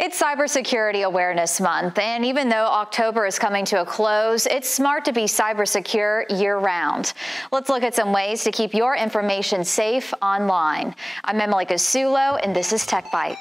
It's Cybersecurity Awareness Month, and even though October is coming to a close, it's smart to be cyber secure year round. Let's look at some ways to keep your information safe online. I'm Emily Casulo, and this is Tech Byte.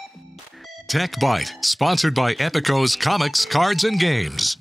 Tech Byte, sponsored by Epico's Comics, Cards, and Games.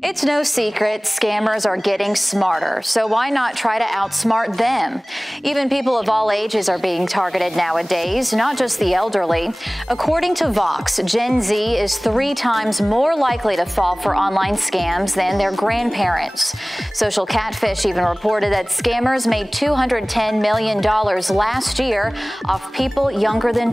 It's no secret scammers are getting smarter, so why not try to outsmart them? Even people of all ages are being targeted nowadays, not just the elderly. According to Vox, Gen Z is three times more likely to fall for online scams than their grandparents. Social Catfish even reported that scammers made $210 million last year off people younger than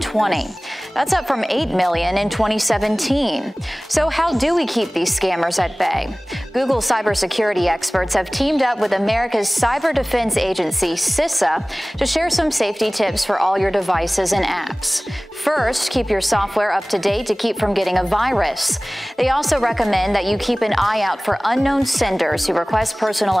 20. That's up from 8 million in 2017. So how do we keep these scammers at bay? Google cybersecurity experts have teamed up with America's Cyber Defense Agency, CISA, to share some safety tips for all your devices and apps. First, keep your software up to date to keep from getting a virus. They also recommend that you keep an eye out for unknown senders who request personal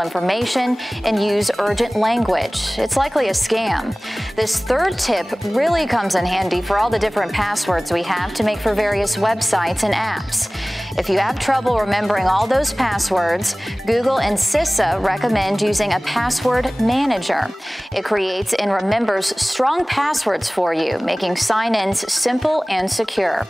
information and use urgent language. It's likely a scam. This third tip really comes in handy for all the different passwords we have to make for various websites and apps. If you have trouble remembering all those passwords, Google and CISA recommend using a password manager. It creates and remembers strong passwords for you, making sign ins simple and secure.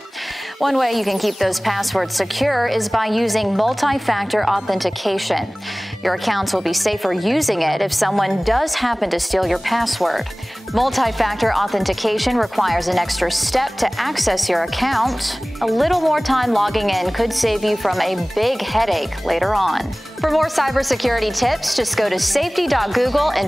One way you can keep those passwords secure is by using multi factor authentication. Your accounts will be safer using it if someone does happen to steal your password. Multi factor authentication requires an extra step to access your account. A little more time logging in could save you from a big headache later on. For more cybersecurity tips, just go to safety.google and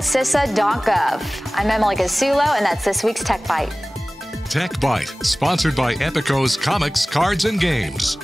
CISA.gov. I'm Emily Casulo, and that's this week's Tech Byte. Tech Byte, sponsored by Epico's Comics, Cards, and Games.